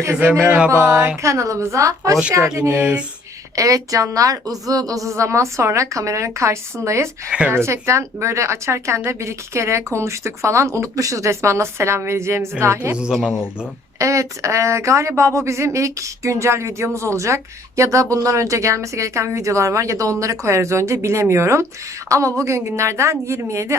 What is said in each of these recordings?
Herkese, merhaba. Kanalımıza hoş, Hoş geldiniz. geldiniz. Evet canlar uzun uzun zaman sonra kameranın karşısındayız. Evet. Gerçekten böyle açarken de bir iki kere konuştuk falan. Unutmuşuz resmen nasıl selam vereceğimizi Evet dahi. uzun zaman oldu. Evet e, galiba bu bizim ilk güncel videomuz olacak. Ya da bundan önce gelmesi gereken videolar var ya da onları koyarız önce bilemiyorum. Ama bugün günlerden 27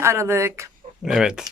Aralık. Evet.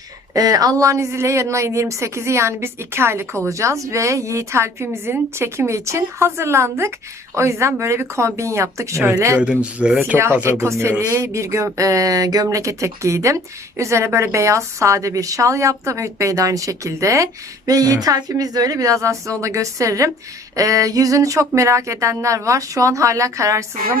Ee, Allah'ın izniyle yarın ayın 28'i yani biz 2 aylık olacağız ve Yiğit Alp'imizin çekimi için hazırlandık. O yüzden böyle bir kombin yaptık şöyle. Evet gördüğünüz üzere çok Siyah hazır bulunuyoruz. ekoseli bir göm- e, gömlek etek giydim. Üzerine böyle beyaz sade bir şal yaptım. Ümit Bey de aynı şekilde. Ve Yiğit Evet. Alp'imiz de öyle. Birazdan size onu da gösteririm. E, yüzünü çok merak edenler var. Şu an hala kararsızım.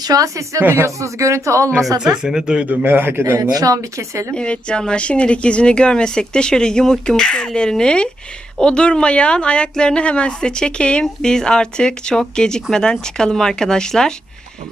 Şu an sesini duyuyorsunuz. Görüntü olmasa Evet da. sesini duydu merak edenler. Evet şu an bir keselim. Evet canlar şimdilik yüzünü görmesek de şöyle yumuk yumuk ellerini o durmayan ayaklarını hemen size çekeyim. Biz artık çok gecikmeden çıkalım arkadaşlar.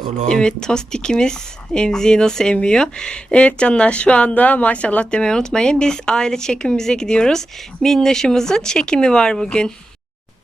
Oğlum. Evet tostikimiz emziği nasıl emiyor. Evet canlar şu anda maşallah demeyi unutmayın. Biz aile çekimimize gidiyoruz. Minnoşumuzun çekimi var bugün.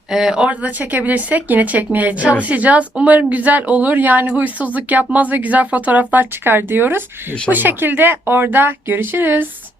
Ee, orada da çekebilirsek yine çekmeye çalışacağız. Umarım güzel olur. Yani huysuzluk yapmaz ve güzel fotoğraflar çıkar diyoruz. İnşallah. Bu şekilde orada görüşürüz.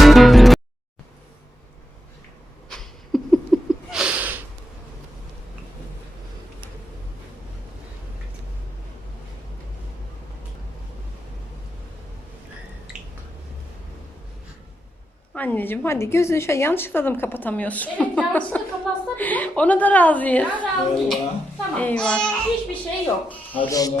Anneciğim hadi gözünü şöyle yanlışlıkla da mı kapatamıyorsun? Evet yanlışlıkla kapatsa bile Ona da razıyız. ben razıyım. Tamam. Eyvah. Hiçbir şey yok. Hadi oğlum.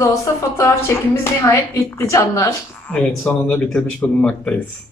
Da olsa fotoğraf çekimimiz nihayet bitti canlar. Evet sonunda bitirmiş bulunmaktayız.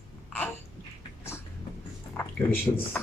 Görüşürüz.